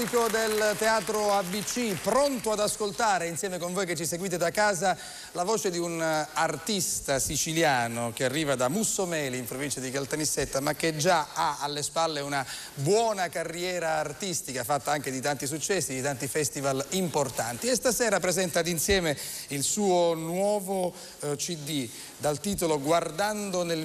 pubblico del teatro ABC, pronto ad ascoltare insieme con voi che ci seguite da casa la voce di un artista siciliano che arriva da Mussomeli in provincia di Caltanissetta ma che già ha alle spalle una buona carriera artistica fatta anche di tanti successi, di tanti festival importanti e stasera presenta insieme il suo nuovo eh, CD dal titolo Guardando nel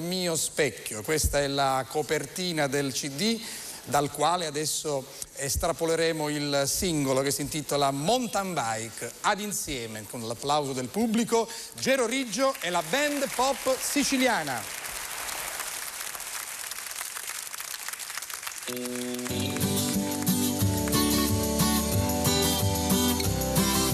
mio specchio. Questa è la copertina del CD dal quale adesso estrapoleremo il singolo che si intitola Mountain Bike ad insieme con l'applauso del pubblico Gero Riggio e la band pop siciliana.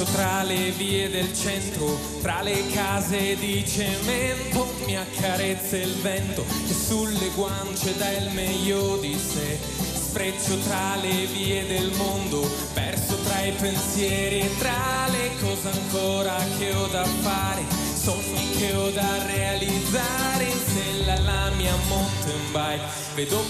Spreccio tra le vie del centro, tra le case di cemento, mi accarezza il vento che sulle guance dà il meglio di sé. Spreccio tra le vie del mondo, perso tra i pensieri e tra le cose ancora che ho da fare, sogni che ho da realizzare sella alla mia mountain bike. Vedo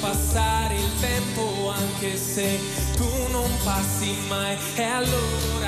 passare il tempo anche se tu non passi mai e allora,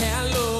e allora faccio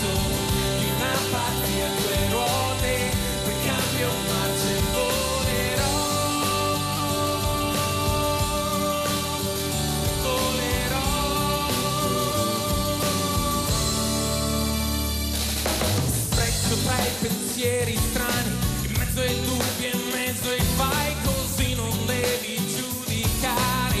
Spreccio tra i pensieri strani, in mezzo ai dubbi e in mezzo ai fai, così non devi giudicare.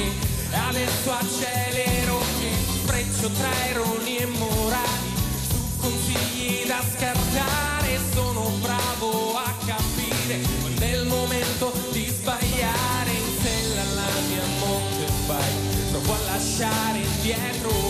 Adesso accelero che spreccio tra errori e morali, su consigli da scartare, sono bravo a capire quando è il momento di sbagliare in sella alla mia mountain bike. Provo a lasciare indietro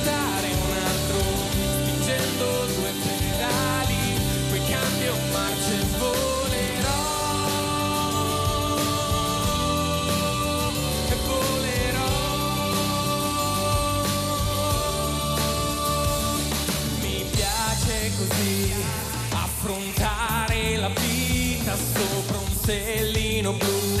sellino blu,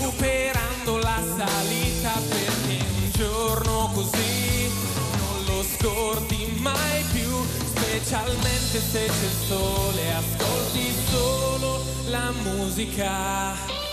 superando la salita perché un giorno così non lo scordi mai più, specialmente se c'è il sole, ascolti solo la musica.